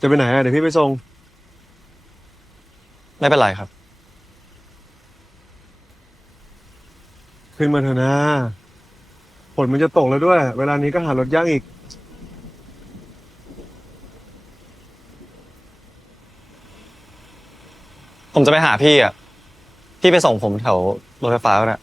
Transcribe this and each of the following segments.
จะไปไหนอะเดี๋ยวพี่ไปส่ง ไม่เป็นไรครับ ขึ้นมาเถอะนะฝนมันจะตกแล้วด้วย เวลานี้ก็หารถยากอีก ผมจะไปหาพี่อะ พี่ไปส่งผมแถวรถไฟฟ้าก็ได้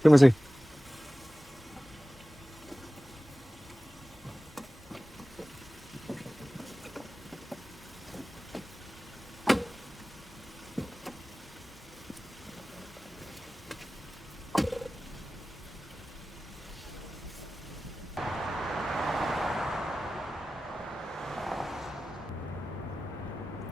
ขึ้นมาสิ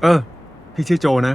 ออ พี่ชื่อโจนะ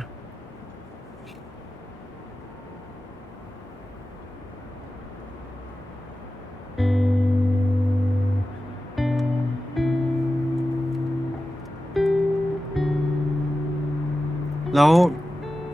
แล้ว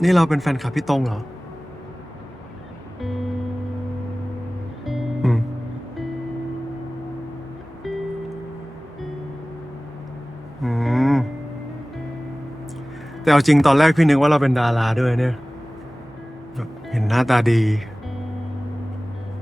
นี่เราเป็นแฟนคลับพี่ตรงเหรอ แต่เอาจริงตอนแรกพี่นึกว่าเราเป็นดาราด้วยเนี่ยแบบเห็นหน้าตาดี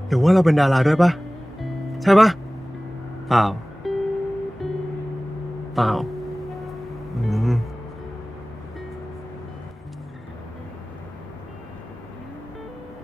หรือว่าเราเป็นดาราด้วยปะใช่ปะเปล่า เปล่า อืม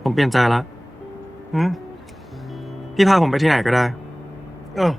ผมเปลี่ยนใจแล้วอืมพี่พาผมไปที่ไหนก็ได้อ้าว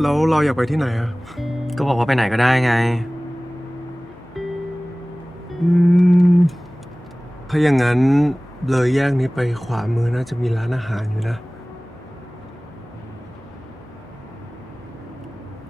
แล้วเราอยากไปที่ไหนอะก็บอกว่าไปไหนก็ได้ไง อืมถ้าอย่างนั้นเลยแยกนี้ไปขวามือน่าจะมีร้านอาหารอยู่นะ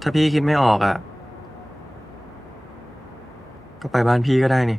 ถ้าพี่คิดไม่ออกอะ ก็ไปบ้านพี่ก็ได้นี่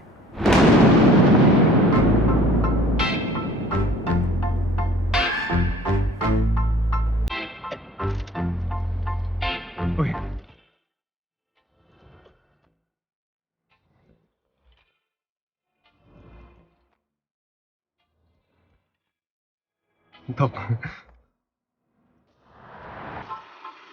ตก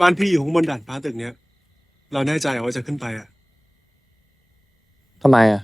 บ้านพี่อยู่ข้างบนด่านฟ้าตึกเนี้ย เราแน่ใจเหรอว่าจะขึ้นไปอะ ทำไมอะ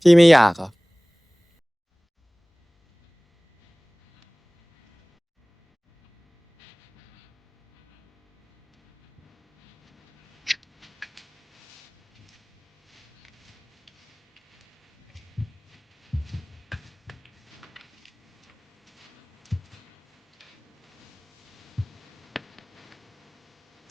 พี่ไม่อยากเหรอ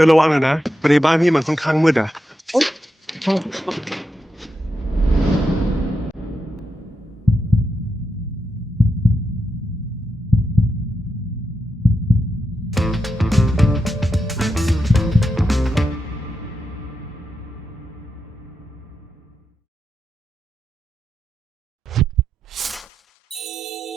เดินระวังหน่อยนะไปในบ้านพี่มันค่อนข้างมืดอะ